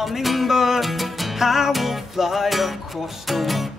hummingbird. I will fly across the world.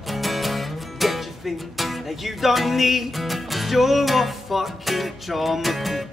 Get your think that you don't need, cause you're a fucking drama queen.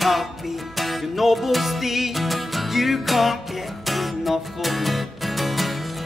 Heartbeat, your noble steed, you can't get enough of me.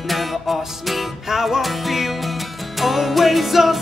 Never ask me how I feel, always asking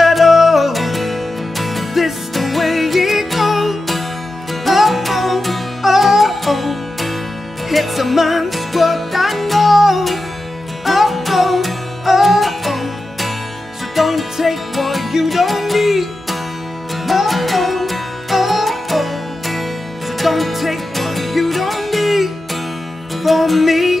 from me.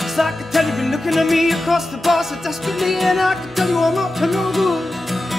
Cause I can tell you've been looking at me across the bar so desperately And I can tell you I'm up to no good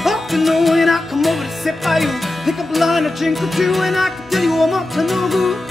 Up to no when I come over to sit by you. Pick up a line, a drink or two And I can tell you I'm up to no good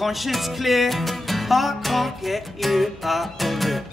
conscience clear. I can't get you out of it.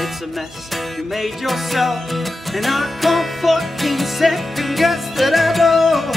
It's a mess you made yourself, and I can't fucking second guess that I know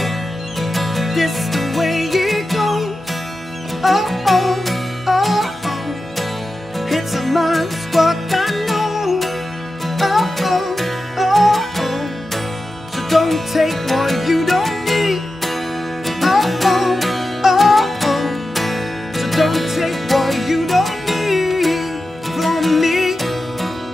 this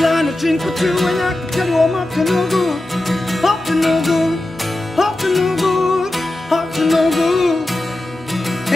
Line, a drink or two. And I can tell you I'm up to no good. Up to no good. Up to no good. Up to no good.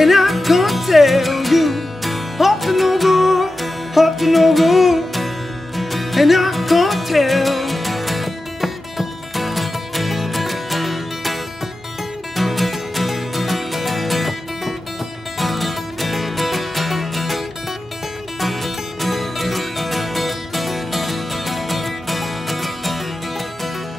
And I can't tell you. Up to no good. Up to no good and I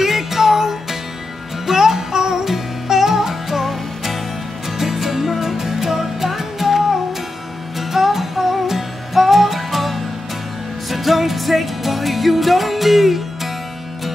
it goes. Oh, oh, oh, oh. It's a monster I know. Oh, oh, oh, oh. So don't take what you don't need.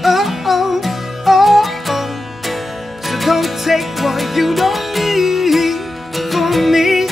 Oh, oh, oh, oh. So don't take what you don't need from me.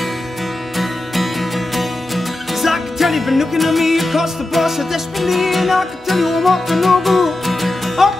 I can tell you've been looking at me across the bar so desperately And I can tell you I'm up no good Up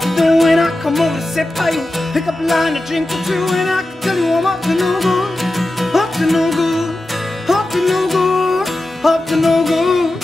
to no when I come over to by you Pick up a line, a drink or two And I can tell you I'm up to no good Up to no good Up to no good Up to no good.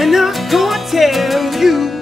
And I can't tell you